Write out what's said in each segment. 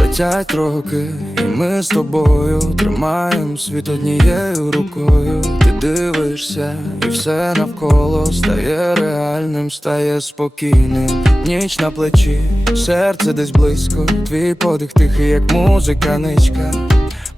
Летять роки, і ми з тобою тримаємо світ однією рукою. Ти дивишся, і все навколо стає реальним, стає спокійним. Ніч на плечі, серце десь близько, твій подих тихий, як музика ничка.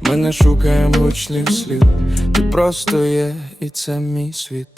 Ми не шукаємо гучних слів, ти просто є, і це мій світ.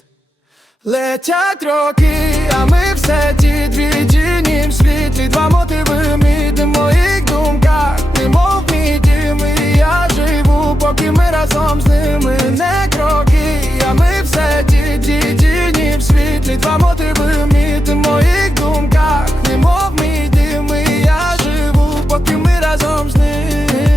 Летять роки, а ми все ті дві тіні в світлі Два мотиви міти в моїх думках Немов мій дім, і я живу, поки ми разом з ними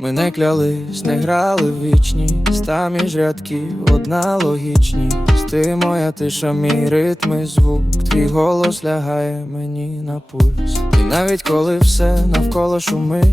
ми не клялись, не грали в вічність Та між рядків одна логічність. Ти моя тиша, мій ритм і звук Твій голос лягає мені на пульс. І навіть коли все навколо шумить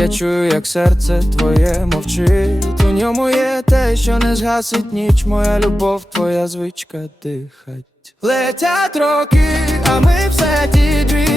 Я чую, як серце твоє мовчить. У ньому є те, що не згасить ніч Моя любов, твоя звичка дихать. Летять роки, а ми все ті дві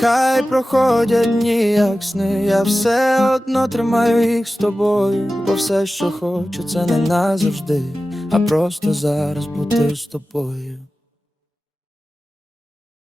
хай проходять дні, як сни, я все одно тримаю їх з тобою, бо все, що хочу, це не назавжди, а просто зараз бути з тобою.